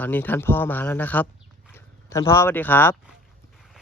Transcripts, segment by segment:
ตอนนี้ท่านพ่อมาแล้วนะครับ ท่านพ่อสวัสดีครับ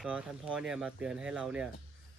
ก็ท่านพ่อเนี่ยมาเตือนให้เราเนี่ย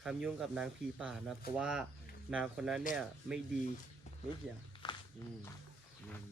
ห้ามยุ่งกับนางผีป่านะ เพราะว่านางคนนั้นเนี่ยไม่ดีไม่เสียอืมแม่น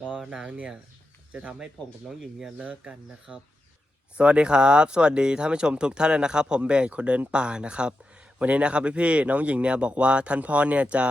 ก็นางเนี่ยจะทำให้ผมกับน้องหญิงเนี่ยเลิกกันนะครับ สวัสดีครับ สวัสดีท่านผู้ชมทุกท่านเลยนะครับ ผมเบสคนเดินป่านะครับ วันนี้นะครับพี่ๆน้องหญิงเนี่ยบอกว่าท่านพ่อเนี่ยจะ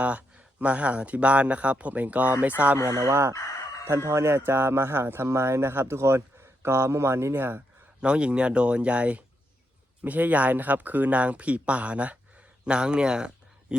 มาหาที่บ้านนะครับ ผมเองก็ไม่ทราบเหมือนกันนะว่า ท่านพ่อเนี่ยจะมาหาทำไมนะครับ ทุกคนก็เมื่อวานนี้เนี่ย น้องหญิงเนี่ยโดนยายไม่ใช่ยายนะครับ คือนางผีป่านะ นางเนี่ย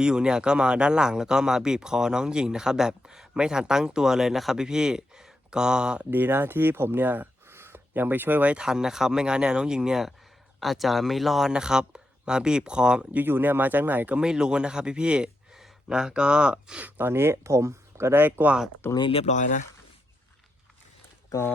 อยู่ๆเนี่ยก็มาด้านหลังแล้วก็มาบีบคอน้องหญิงนะครับ แบบไม่ทันตั้งตัวเลยนะครับพี่ๆก็ดีนะที่ผมเนี่ยยังไปช่วยไว้ทันนะครับ ไม่งั้นเนี่ยน้องหญิงเนี่ยอาจจะไม่รอดนะครับ มาบีบคออยู่ๆเนี่ยมาจากไหนก็ไม่รู้นะครับพี่ๆนะก็ตอนนี้ผมก็ได้กวาดตรงนี้เรียบร้อยนะ ก็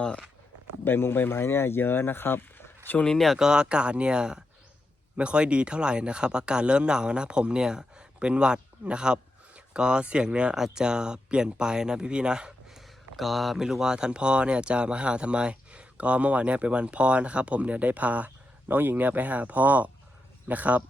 ใบมงใบไม้เนี่ยเยอะนะครับ ช่วงนี้เนี่ยก็อากาศเนี่ยไม่ค่อยดีเท่าไหร่นะครับ อากาศเริ่มหนาวนะผมเนี่ยเป็นหวัดนะครับ ก็เสียงเนี่ยอาจจะเปลี่ยนไปนะพี่ๆนะ ก็ไม่รู้ว่าท่านพ่อเนี่ยจะมาหาทำไม ก็เมื่อวานเนี่ยเป็นวันพ่อนะครับ ผมเนี่ยได้พาน้องหญิงเนี่ยไปหาพ่อนะครับ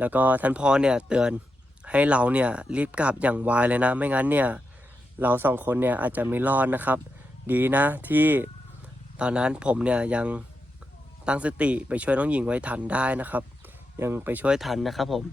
แล้วก็ท่านพ่อเนี่ยเตือนให้เราเนี่ยรีบกลับอย่างไวเลยนะ ไม่งั้นเนี่ยเราสองคนเนี่ยอาจจะไม่รอดนะครับ ดีนะที่ตอนนั้นผมเนี่ยยังตั้งสติไปช่วยน้องหญิงไว้ทันได้นะครับ ยังไปช่วยทันนะครับผม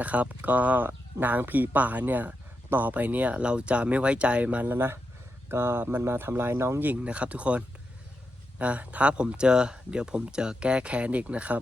นะครับ ก็นางผีป่าเนี่ยต่อไปเนี่ยเราจะไม่ไว้ใจมันแล้วนะก็มันมาทำร้ายน้องหญิงนะครับ ทุกคนนะถ้าผมเจอเดี๋ยวผมจะแก้แค้นอีกนะครับ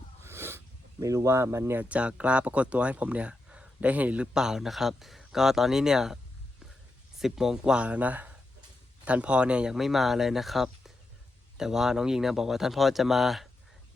ไม่รู้ว่ามันเนี่ยจะกล้าปรากฏตัวให้ผมเนี่ยได้เห็นหรือเปล่านะครับ ก็ตอนนี้เนี่ยสิบโมงกว่าแล้วนะ ท่านพ่อเนี่ยยังไม่มาเลยนะครับ แต่ว่าน้องหญิงเนี่ยบอกว่าท่านพ่อจะมา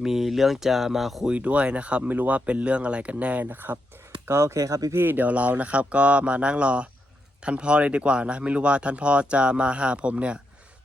มีเรื่องจะมาคุยด้วยนะครับ ไม่รู้ว่าเป็นเรื่องอะไรกันแน่นะครับ ก็โอเคครับพี่ๆเดี๋ยวเรานะครับ ก็มานั่งรอท่านพ่อเลยดีกว่านะ ไม่รู้ว่าท่านพ่อจะมาหาผมเนี่ย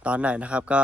ตอนไหนนะครับ ก็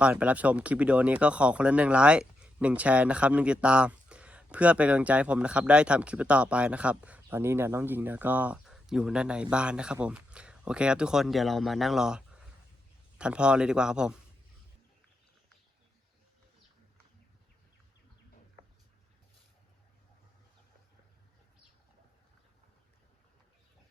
ก่อนไปรับชมคลิปวิดีโอนี้ก็ขอคนละหนึ่งไลค์หนึ่งแชร์นะครับหนึ่งติดตาม เพื่อเป็นกำลังใจผมนะครับ ได้ทำคลิปต่อไปนะครับ ตอนนี้เนี่ยน้องหญิงเนี่ยก็อยู่ด้านในบ้านนะครับผม โอเคครับทุกคนเดี๋ยวเรามานั่งรอ ท่านพ่อเลยดีกว่าครับผม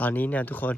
ตอนนี้เนี่ยทุกคน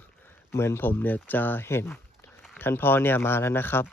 เหมือนผมเนี่ยจะเห็นท่านพ่อเนี่ยมาแล้วนะครับ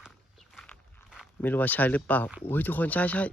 ไม่รู้ว่าใช่หรือเปล่าอุ้ยทุกคนใช่ใช่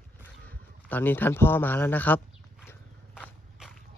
ตอนนี้ท่านพ่อมาแล้วนะครับ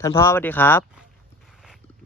ท่านพ่อสวัสดีครับ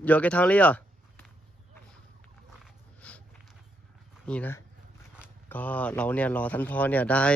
โยกกันทางเลยเหรอ นี่นะ ก็เราเนี่ยรอท่านพ่อเนี่ยได้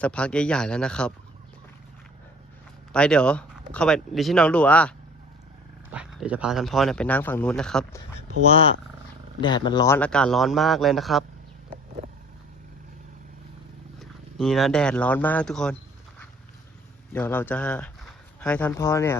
สักพักใหญ่ๆแล้วนะครับ ไปเดี๋ยวเข้าไปดิชิน้องดูอะไปเดี๋ยวจะพาท่านพ่อเนี่ยไปนั่งฝั่งนู้นนะครับ เพราะว่าแดดมันร้อนอากาศร้อนมากเลยนะครับ นี่นะแดดร้อนมากทุกคน เดี๋ยวเราจะให้ท่านพ่อเนี่ย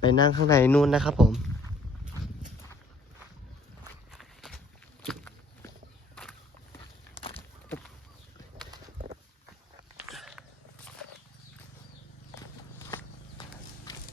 ไปนั่งข้างในนู้นนะครับผม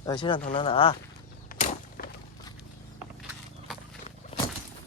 ออชื่อนันทางนั้นเหรออะ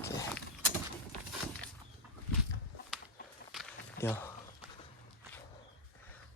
เเดี๋ยว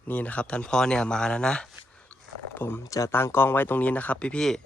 นี่นะครับท่านพ่อเนี่ยมาแล้วนะ ผมจะตั้งกล้องไว้ตรงนี้นะครับพี่ๆ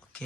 โอเค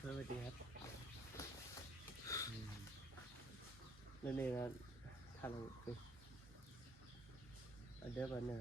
สวัสดีครับ นั่นเองนะทางไปอันเดอร์บันเนี่ย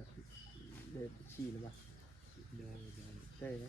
เดฟชีหรือเปล่า เดินเดิน ใช่ไหม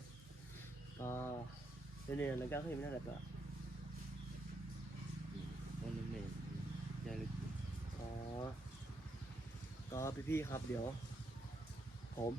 ก็ นั่นเองแล้วก็เคยไม่ได้แบบว่าวันนั้นเนี่ยยายลึกอ๋อ ก็พี่ๆครับเดี๋ยว ผม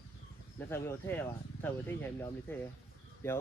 ในซาเวลเท่ว่ะซาเวลเท่ใหญ่ยอมดิเท่เดี๋ยว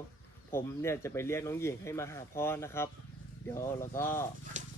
ผมเนี่ยจะไปเรียกน้องหญิงให้มาหาพ่อนะครับ เดี๋ยวแล้วก็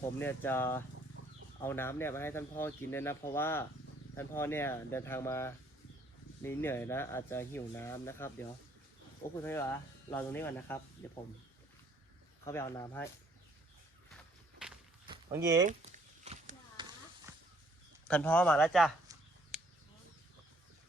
ผมเนี่ยจะเอาน้ำเนี่ยมาให้ท่านพ่อกินด้วยนะ เพราะว่าท่านพ่อเนี่ยเดินทางมาเหนื่อยๆนะ อาจจะหิวน้ำนะครับ เดี๋ยว โอ้คุณพี่วะรอตรงนี้ก่อนนะครับ เดี๋ยวผม เข้าไปเอาน้ำให้น้องหญิงทันพ่อมาแล้วจ้ะ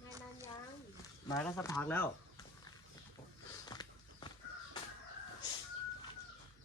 ไม่นานยังมาแล้วสักพักแล้ว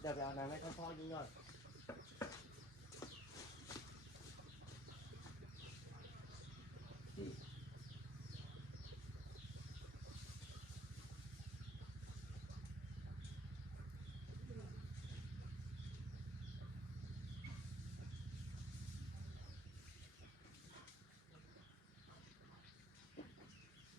เดี๋ยวไปเอาน้ำให้ทันพ่อยิงก่อน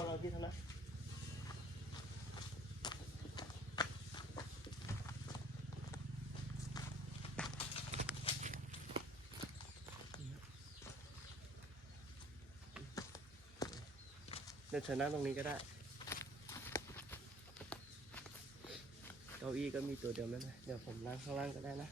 พ่อเราที่ทางนั้นเดี๋ยวเธอนั่งตรงนี้ก็ได้ เก้าอี้ก็มีตัวเดียวนั่นนะ เดี๋ยวผมนั่งข้างล่างก็ได้นะ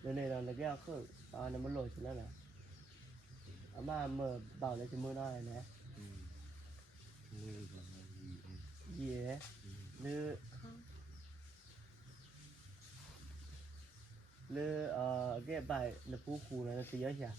เดี๋ยวในเราเลี้ยงขึ้นเอาน้ำมันโรยชุดนั่นนะ อามาเมื่อเบาเลยจะมือหน้อยนะอืมมือก่อนนะยีเอ็นเย่หรือหรือเอ่อเก็บใบในผู้ครูนะจะเยอะใช่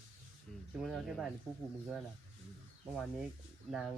อืมชิมเราเก็บใบในผู้ครูมึงก็นะอืมเมื่อวานนี้นาง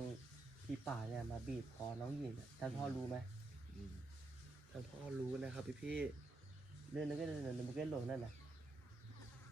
พี่ป่าเนี่ยมาบีบคอน้องหญิงอะท่านพ่อรู้ไหมอืมท่านพ่อรู้นะครับพี่พี่ๆเรื่องนั้นก็เรื่องนั้นมันก็หลงนั่นแหละ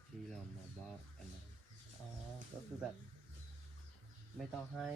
ที่เรามาบอกอันนั้น อ๋อ ก็คือแบบ ไม่ต้องให้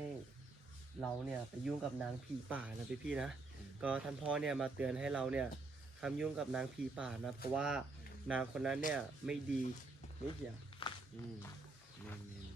เราเนี่ยไปยุ่งกับนางผีป่านะพี่พี่ๆนะอืมก็ท่านพ่อเนี่ยมาเตือนให้เราเนี่ยห้ามยุ่งกับนางผีป่านะ เพราะว่านางคนนั้นเนี่ยไม่ดีไม่เสีย อืมเมนเมน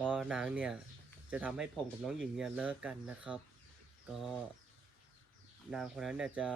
ก็นางเนี่ยจะทำให้ผมกับน้องหญิงเนี่ยเลิกกันนะครับ ก็นางคนนั้นเนี่ยจะ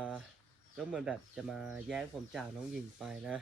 ก็เหมือนแบบจะมาแย่งผมจากน้องหญิงไปนะ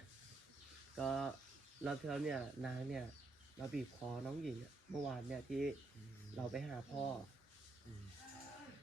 ก็รอบที่แล้วเนี่ยนางเนี่ย มาบีบคอน้องหญิงอะเมื่อวานเนี่ยที่อืมเราไปหาพ่ออืม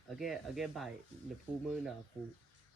โอเคโอเคบ่ายเดี๋ยวพูมือหน่ะครู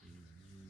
อืม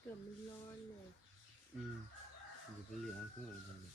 เกือบไม่ร้อนเลยอืมเดี๋ยวไปเลี้ยงเพื่อนกันนะ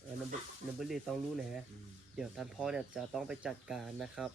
เออนับนับรีต้องรู้แหนะอืม เดี๋ยวท่านพ่อเนี่ยจะต้องไปจัดการนะครับ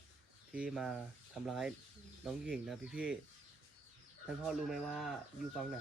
ที่มาทำร้ายน้องหญิงนะพี่พี่ๆท่านพ่อรู้ไหมว่าอยู่ฝั่งไหน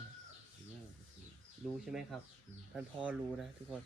เนี่ยสิรู้ใช่ไหมครับอืมท่านพ่อรู้นะทุกคน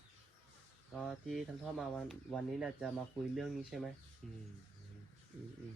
ก็ที่ท่านพ่อมาวันวันนี้เนี่ยจะมาคุยเรื่องนี้ใช่ไหมอืมอืมอืมอืม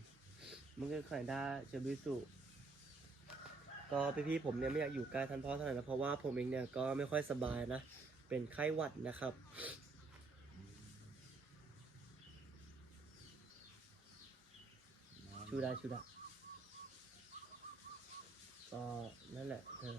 มันก็ขายได้จะบิสุก็พี่พี่ๆผมเนี่ยไม่อยากอยู่ใกล้ท่านพ่อเท่าไหร่นะเพราะว่าผมเองเนี่ยก็ไม่ค่อยสบายนะเป็นไข้หวัดนะครับน้ำชูดาชูดาก็นั่นแหละเธอ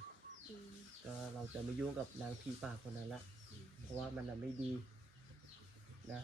อืมก็เราจะไม่ยุ่งกับนางผีป่าคนนั้นละอืมเพราะว่ามันน่ะไม่ดี นะ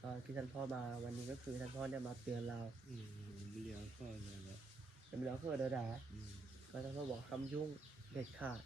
ก็ที่ท่านพ่อมาวันนี้ก็คือท่านพ่อเนี่ยมาเตือนเราอืมไปเลี้ยงเพื่อนกันนะแต่ไม่แล้วคือเดาดาอืมก็ท่านพ่อบอกห้ามยุ่งเด็ดขาด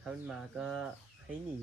ถ้ามันมาก็ให้หนี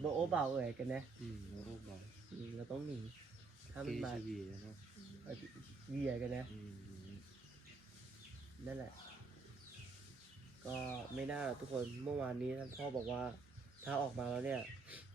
โบโอเบาเอ่ยกันนะอืมแล้วก็บอกอืมเราต้องหนีถ้ามันที่มาชีวีนะเอาเหยียกันนะ อืมนั่นแหละ ก็ไม่น่าหรอกทุกคนเมื่อวานนี้ท่านพ่อบอกว่า ถ้าออกมาแล้วเนี่ย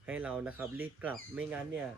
ให้เรานะครับรีบกลับไม่งั้นเนี่ย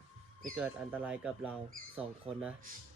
จะเกิดอันตรายกับเราสองคนนะ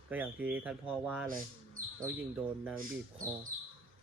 ก็อย่างที่ท่านพ่อว่าเลยต้องยิงโดนนางบีบคอ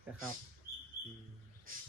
นะครับอืม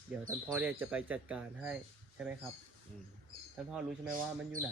เดี๋ยวท่านพ่อเนี่ยจะไปจัดการให้ใช่ไหมครับอืมท่านพ่อรู้ใช่ไหมว่ามันอยู่ไหน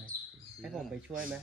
ให้ผมไปช่วยไหม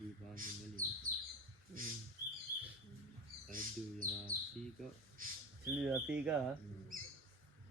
ดีบ้านยังไม่หลีอืมแล้วดูยังไงพี่ก็เรือพี่ก็เหรออืม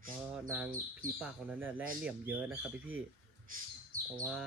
ก็นางผีปากคนนั้นเนี่ยแร่เหลี่ยมเยอะนะครับพี่พี่ๆเพราะว่า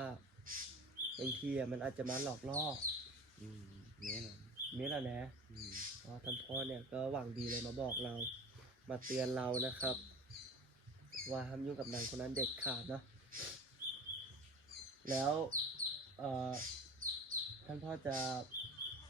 บางทีอะมันอาจจะมาหลอกล่ออืมแน่นอนนี่แหละนะอืมก็ท่านพ่อเนี่ยก็หวังดีเลยมาบอกเรา มาเตือนเรานะครับ ว่าห้ามยุ่งกับนางคนนั้นเด็ดขาดเนาะแล้วเอ่อท่านพ่อจะ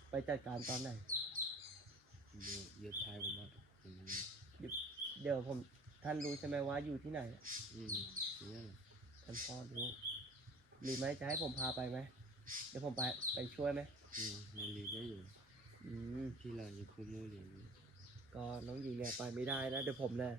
ไปจัดการตอนไหน เดี๋ยวเยอะทายผมว่าเป็นเดี๋ยวผม ท่านรู้ใช่ไหมว่าอยู่ที่ไหนอืมเนี่ยท่านพ่อรู้หรือไม่จะให้ผมพาไปไหมเดี๋ยวผมไปไปช่วยไหมอืมมันรีได้อยู่อืมที่เราอยู่คู่มือเรียนก็น้องหญิงเนี่ยไปไม่ได้นะเดี๋ยวผมเนี่ย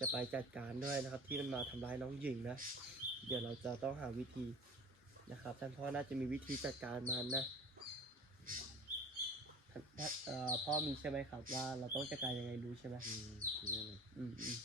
จะไปจัดการด้วยนะครับ ที่มันมาทำร้ายน้องหญิงนะเดี๋ยวเราจะต้องหาวิธีนะครับท่านพ่อน่าจะมีวิธีจัดการมันนะท่านท่าน เอ่อพ่อมีใช่ไหมครับ ว่าเราต้องจัดการยังไงรู้ใช่ไหมอืมเนี่ยอืมอืม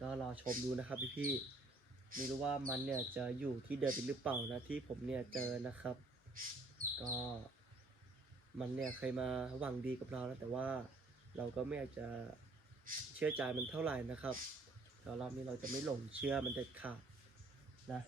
ก็รอชมดูนะครับพี่พี่ๆไม่รู้ว่ามันเนี่ยจะอยู่ที่เดิมอีกหรือเปล่านะที่ผมเนี่ยเจอนะครับ ก็ มันเนี่ยเคยมาหวังดีกับเรานะแต่ว่าเราก็ไม่อยากจะเชื่อใจมันเท่าไหร่นะครับก็รอบนี้เราจะไม่หลงเชื่อมันเด็ดขาดนะ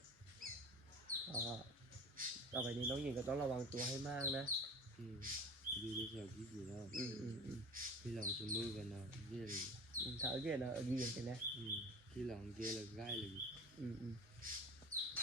ก็ต่อไปนี้น้องหญิงก็ต้องระวังตัวให้มากนะ อืม ดูดูจากที่อยู่แล้วอืมอืมอืมที่หลังจะมือกันนะเยี่ยเลยอืมถ้าเอาเย็นนะเอาเย็นกันนะอืมที่หลังเกลใกล้เลยอืมอืม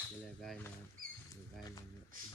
เกลใกล้นะใกล้นะ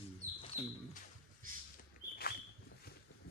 ดีอืม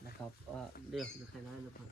นะครับว่าเรื่องจะใครได้นะครับ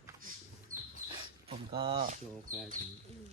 ผมก็โชว์ใกล้ถึงอืม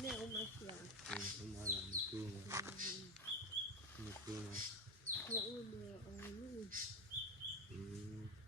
เนี่ยเอามาเสียอืมเข้ามาหลังตู้นะอืมมีตู้นะเขาเอามาเอานี่อืมก็รู้อืม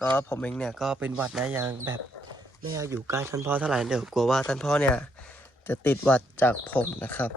ก็ผมเองเนี่ยก็เป็นหวัดนะยังแบบไม่อยากอยู่ใกล้ท่านพ่อเท่าไหร่เดี๋ยวกลัวว่าท่านพ่อเนี่ย จะติดหวัดจากผมนะครับ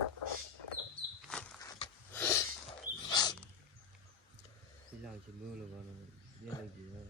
ที่หลังจะมือเลยวันนะเยี่ยเลยดีนะ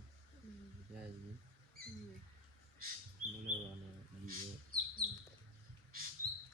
อืมใหญ่ดีอืมมือเลยวันนะดีเลย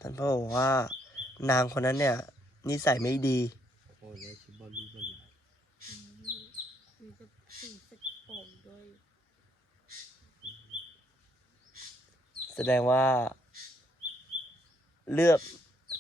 ท่านพ่อบอกว่านางคนนั้นเนี่ยนิสัยไม่ดี โอ้ยแล้วชิบอลลูบอลหลาย อืมมีจะสีสกปรกด้วย แสดงว่า เลือก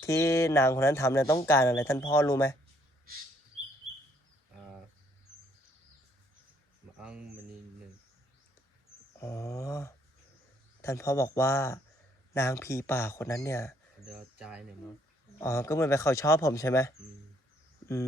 ที่นางคนนั้นทำเนี่ยต้องการอะไรท่านพ่อรู้ไหมอ่ามาอังมันนี่หนึ่งอ๋อ ท่านพ่อบอกว่า นางผีป่าคนนั้นเนี่ยเดี๋ยวจ่ายหน่อยมั้งอ๋อ ก็เหมือนไปเขาชอบผมใช่ไหมอืมอื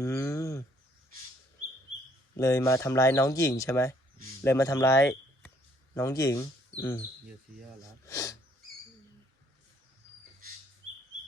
ม เลยมาทำร้ายน้องหญิงใช่ไหม อืมเลยมาทำร้ายน้องหญิง อืม เยอะเสียแล้ว อืม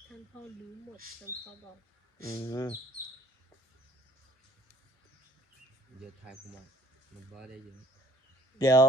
ท่านพ่อ รู้หมดท่านพ่อบอกอืมเยอะทายกูมามันบ้าได้เยอะเดี๋ยว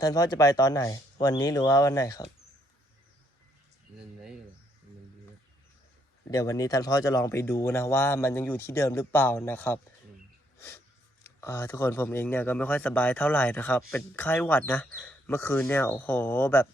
ท่านพ่อจะไปตอนไหน วันนี้หรือว่าวันไหนครับเล่นไหนเหรอมันเยอะเดี๋ยววันนี้ท่านพ่อจะลองไปดูนะว่า มันยังอยู่ที่เดิมหรือเปล่านะครับอืมอ่าทุกคนผมเองเนี่ยก็ไม่ค่อยสบายเท่าไหร่นะครับ เป็นไข้หวัดนะ เมื่อคืนเนี่ยโอ้โหแบบ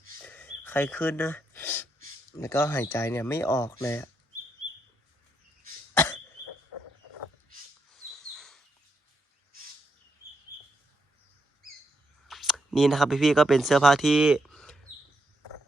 ไข้ขึ้นนะ แล้วก็หายใจเนี่ยไม่ออกเลยอะนี่นะครับพี่ๆก็เป็นเสื้อผ้าที่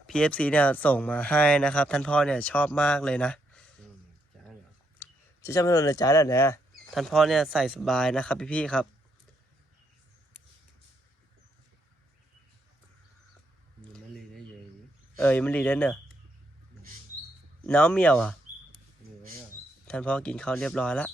PFC เนี่ยส่งมาให้นะครับ ท่านพ่อเนี่ยชอบมากเลยนะอืมจ่ายเหรอจะจำเป็นเลยจ้าแล้วนะท่านพ่อเนี่ยใส่สบายนะครับพี่ๆครับมันไม่เลยได้เยอะอยู่เอ้ยมันรีเดนเนอะ น้องเมียวอะเหนื่อยอะท่านพ่อกินข้าวเรียบร้อยแล้ว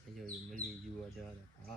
ไอ้เยอะยังไม่รีอยู่อะเดี๋ยวนะอะ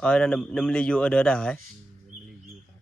เอ้ยนั่นน้ำรีอยู่เออเดอได้อืมยังไม่รีอยู่ครับ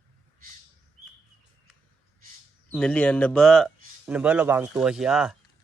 เนื้อเรียนเนเบอร์เนเบอร์ระวังตัวเฮีย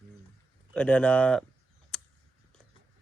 อืมเออเดอนะ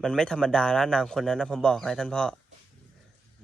มันไม่ธรรมดาแล้วนางคนนั้นนะผมบอกให้ท่านพ่อ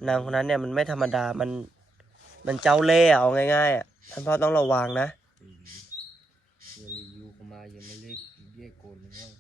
นางคนนั้นเนี่ยมันไม่ธรรมดามัน มันเจ้าเล่ห์อะเอาง่ายๆอะท่านพ่อต้องระวังนะอืมยังรีอยู่เขามายังไม่เรียกเรียกโกนเลยว่า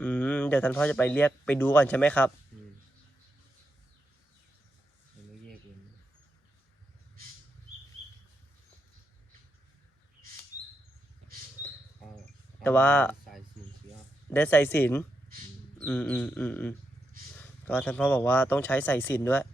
อืมเดี๋ยวท่านพ่อจะไปเรียกไปดูก่อนใช่ไหมครับ อืมยังไม่เรียกเลยเอเอแต่ว่า สายสีเสียได้ใส่สินอืมอืมอืมอืมอืมก็ท่านพ่อบอกว่าต้องใช้ใส่สินด้วย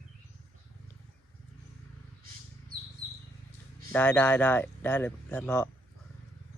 ได้ได้ได้ได้เลยท่านพ่อ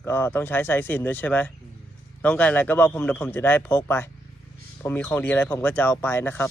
ก็ต้องใช้สายสินด้วยใช่ไหมต้องการอะไรก็บอกผมเดี๋ยวผมจะได้พกไป ผมมีของดีอะไรผมก็จะเอาไปนะครับ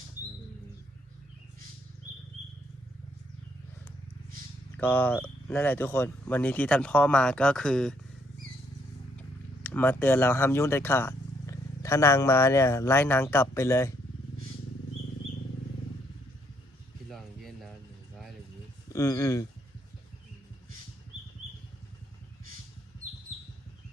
ก็นั่นแหละทุกคน วันนี้ที่ท่านพ่อมาก็คือ มาเตือนเราห้ามยุ่งเด็ดขาด ถ้านางมาเนี่ยไล่นางกลับไปเลยอืมอืม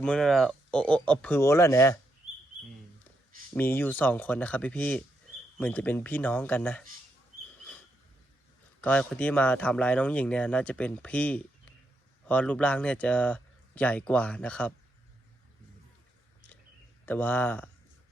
ชมุนอะโอโอโอพือโอละเนี่ยอืมมีอยู่สองคนนะครับพี่พี่ๆเหมือนจะเป็นพี่น้องกันนะ ก็ไอ้คนที่มาทำร้ายน้องหญิงเนี่ยน่าจะเป็นพี่ เพราะรูปร่างเนี่ยจะใหญ่กว่านะครับ แต่ว่า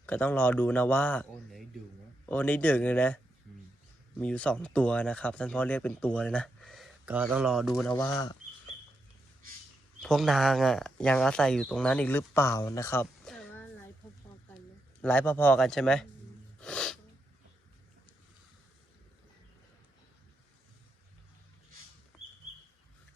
ก็ต้องรอดูนะว่า โอ้ไหนดูวะโอ้ในดึกเลยนะอืมมีอยู่สองตัวนะครับ ท่านพ่อเรียกเป็นตัวเลยนะ ก็ต้องรอดูนะว่า พวกนางอะ่ะ ยังอาศัยอยู่ตรงนั้นอีกหรือเปล่านะครับแต่ว่าไลฟ์พอๆกันนะไลฟ์พอๆกันใช่ไหม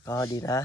ก็ดีนะ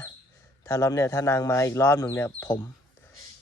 ถ้ารอบเนี่ยถ้านางมาอีกรอบหนึ่งเนี่ย ผม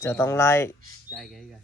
จะต้องไล่ใจไกลกัน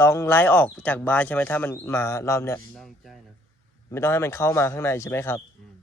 ต้องไล่ออกจากบ้านใช่ไหมถ้ามันมารอบเนี่ย นั่งใจนะไม่ต้องให้มันเข้ามาข้างในใช่ไหมครับ อืม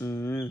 อืม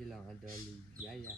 พี่หลังอันเดอร์ลีใหญ่ใหญ่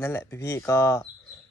นั่นแหละพี่ๆก็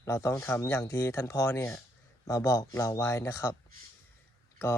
เราต้องทำอย่างที่ท่านพ่อเนี่ย มาบอกเราไว้นะครับ ก็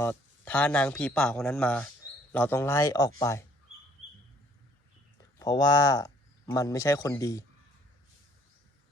ถ้านางผีป่าคนนั้นมา เราต้องไล่ออกไป เพราะว่ามันไม่ใช่คนดี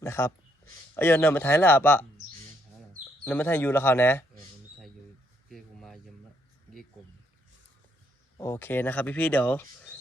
นะครับเอาเยนเนินมาไทยแล้วปะอืมยังหาหลังเนินมาไทยอยู่แล้วเขานะ เออมันไม่ใช่อยู่เรียกมายังมะเรียกกลม โอเคนะครับพี่ๆเดี๋ยว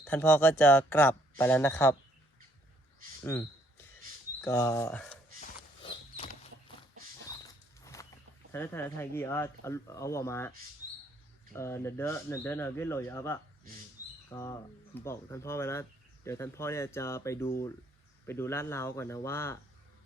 ท่านพ่อก็จะกลับไปแล้วนะครับ อืม ก็ไทยไทยไทยกี่อะเอาเอาออกมาเออเนเดอร์เนเดอร์เนเกโลยอะปะก็ผมบอกท่านพ่อไปแล้วเดี๋ยวท่านพ่อเนี่ยจะไปดูไปดูลาดราก่อนนะว่า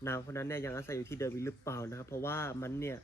นางคนนั้นเนี่ยยังอาศัยอยู่ที่เดิมอีหรือเปล่านะครับ เพราะว่ามันเนี่ย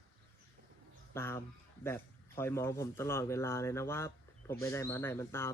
ตามแบบคอยมองผมตลอดเวลาเลยนะว่า ผมไปไหนมาไหนมันตาม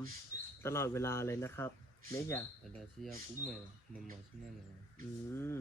ตลอดเวลาเลยนะครับไม่ใช่อันเดอร์เซียกุ้งเหมือนเหมือนหมอใช่ไหมเลยอืม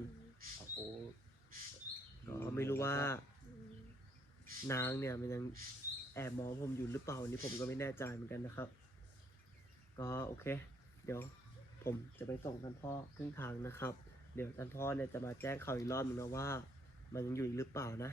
เอาโอ้ก็ไม่รู้ว่าอืมนางเนี่ยมันยังแอบมองผมอยู่หรือเปล่าอันนี่ผมก็ไม่แน่ใจเหมือนกันนะครับ ก็โอเค เดี๋ยว ผมจะไปส่งท่านพ่อครึ่งทางนะครับ เดี๋ยวท่านพ่อเนี่ยจะมาแจ้งข่าวอีกรอบหนึงนะว่า มันยังอยู่อีกหรือเปล่านะ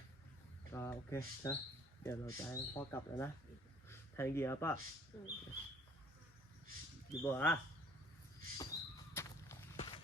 ก็โอเคนะเดี๋ยวเราจะให้ท่านพ่อกลับแล้วนะ ทางเดียวปะอืมอยู่บ่อะ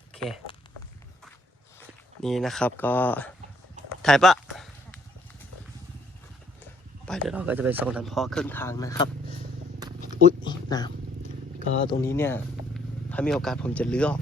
โอเค นี่นะครับก็ถ่ายปะไปเดี๋ยวเราก็จะไปส่งท่านพ่อครึ่งทางนะครับ อุ๊ยน้ำก็ตรงนี้เนี่ย ถ้ามีโอกาสผมจะเลื้อออก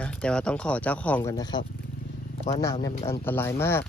นะ แต่ว่าต้องขอเจ้าของกันนะครับเพราะว่าน้ำเนี่ยมันอันตรายมาก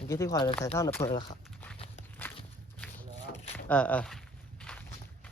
ตอนกี้ที่ควายเราใช้เท่านับเพลิงแล้วครับเออเออ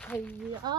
ไอ้อ้อ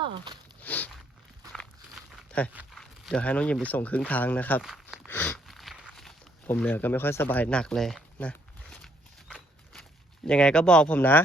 เดี๋ยวให้น้องยิมไปส่งครึ่งทางนะครับ ผมเนี่ยก็ไม่ค่อยสบายหนักเลยนะ ยังไงก็บอกผมนะ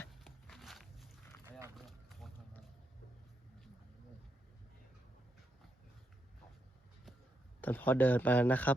ท่านพ่อเดินไปแล้วนะครับ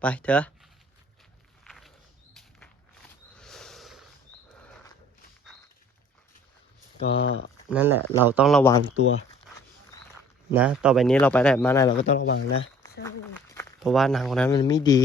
ไปเถอะ ก็นั่นแหละ เราต้องระวังตัว นะ ต่อไปนี้เราไปไหนมาไหนเราก็ต้องระวังนะ ใช่เพราะว่านางคนนั้นมันไม่ดี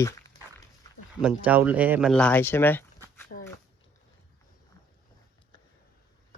มันเจ้าเล่ห์มันลายใช่ไหม ใช่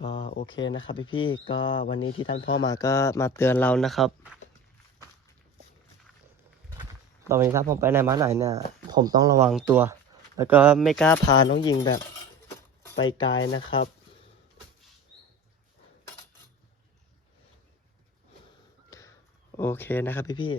ก็โอเคนะครับพี่พี่ก็วันนี้ที่ท่านพ่อมาก็มาเตือนเรานะครับต่อไปนี้ถ้าผมไปไหนมาไหนเนี่ย ผมต้องระวังตัว แล้วก็ไม่กล้าพาน้องยิงแบบไปไกลนะครับ โอเคนะครับพี่พี่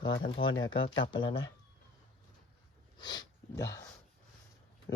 ก็ท่านพ่อเนี่ยก็กลับไปแล้วนะ เดี๋ยว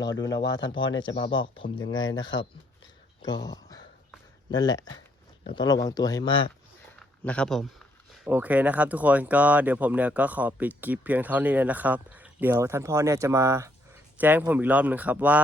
รอดูนะว่าท่านพ่อเนี่ยจะมาบอกผมยังไงนะครับ ก็นั่นแหละ เราต้องระวังตัวให้มากนะครับผม โอเคนะครับ ทุกคนก็เดี๋ยวผมเนี่ยก็ขอปิดคลิปเพียงเท่านี้เลยนะครับ เดี๋ยวท่านพ่อเนี่ยจะมาแจ้งผมอีกรอบหนึ่งครับว่า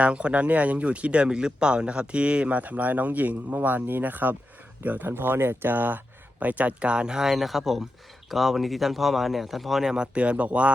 นางคนนั้นเนี่ยยังอยู่ที่เดิมอีกหรือเปล่านะครับ ที่มาทำร้ายน้องหญิงเมื่อวานนี้นะครับ เดี๋ยวท่านพ่อเนี่ยจะ ไปจัดการให้นะครับผม ก็วันนี้ที่ท่านพ่อมาเนี่ยท่านพ่อเนี่ยมาเตือนบอกว่า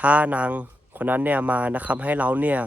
ถ้านางคนนั้นเนี่ยมานะครับให้เราเนี่ย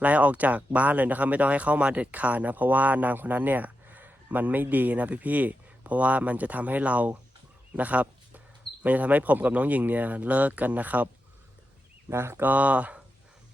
ไล่ออกจากบ้านเลยนะครับ ไม่ต้องให้เข้ามาเด็ดขาดนะเพราะว่านางคนนั้นเนี่ยมันไม่ดีนะพี่ๆเพราะว่ามันจะทำให้เรานะครับ มันจะทำให้ผมกับน้องหญิงเนี่ยเลิกกันนะครับนะก็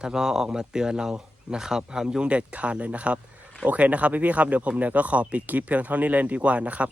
ท่านพ่อออกมาเตือนเรานะครับห้ามยุ่งเด็ดขาดเลยนะครับ โอเคนะครับพี่ๆครับเดี๋ยวผมเนี่ยก็ขอปิดคลิปเพียงเท่านี้เลยดีกว่านะครับ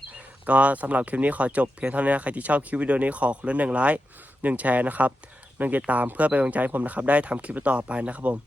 ก็สำหรับคลิปนี้ขอจบเพียงเท่านี้นะใครที่ชอบคลิปวิดีโอนี้ขอคนละหนึ่งไลค์หนึ่งแชร์นะครับหนึ่งติดตามเพื่อเป็นกำลังใจให้ผมนะครับ ได้ทำคลิปต่อไปนะครับผม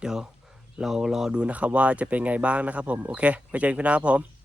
เดี๋ยวเรารอดูนะครับว่าจะเป็นไงบ้างนะครับผม โอเค ไปเจอกันพี่หน้าครับผม